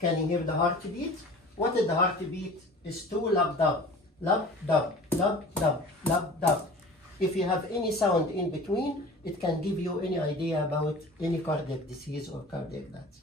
Can you hear the heartbeat? What is the heartbeat? Is two lub dub, lub dub, lub dub, lub dub. If you have any sound in between, it can give you any idea about any cardiac disease or cardiac death.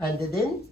And then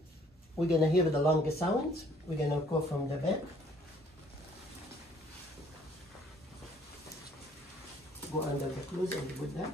we're gonna hear the lung sound. We're gonna go from the back. Go under the clothes and put that.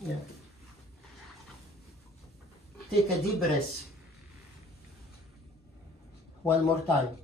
Yeah. Take a deep breath. One more time.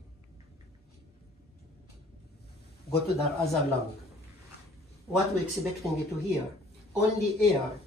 Go to the other lung. What we're expecting to hear? Only air.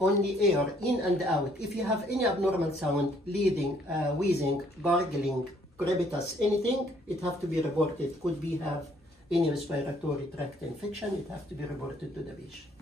Only air in and out. If you have any abnormal sound, bleeding, uh, wheezing, gargling, crepitus, anything, it have to be reported. Could be have any respiratory tract infection, it have to be reported to the patient.